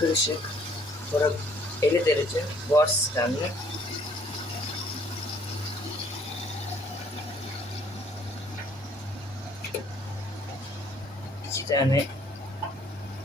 kırışık. Sonra 50 derece buhar sistemli. İki tane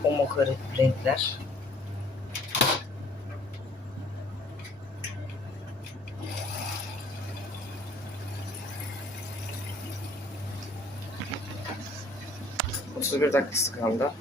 homokarı renkler. Bir dakikası kaldı.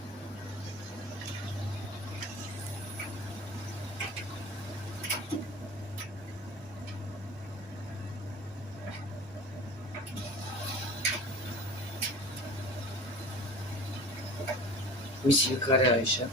Mis gibi kar yağışı.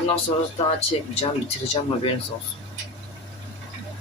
Bundan sonra daha çekmeyeceğim, bitireceğim haberiniz olsun.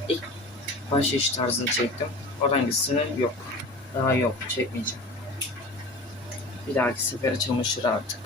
İlk başlayış tarzını çektim. Oradan yok. Daha yok, çekmeyeceğim. Bir dahaki sefere çamaşır artık.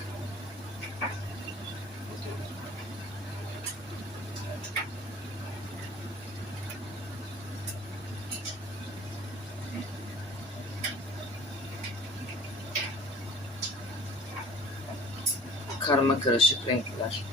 Karma karışık renkler.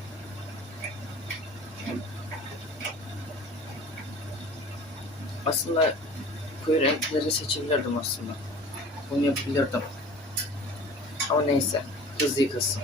Aslında koyu renkleri seçebilirdim aslında. Bunu yapabilirdim. Ama neyse. Hızlı yıkasın.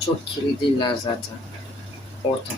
Çok kirli değiller zaten. Orta.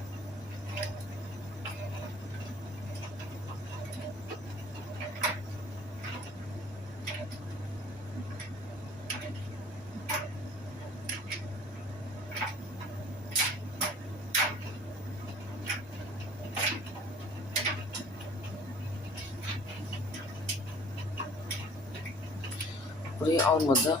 Burayı almadı.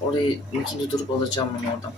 Orayı makine durup alacağım onu oradan.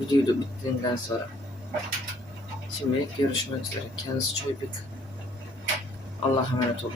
Video da bittiğinden sonra. Şimdi görüşmek üzere. Kendinize çok iyi. Allah'a emanet olun.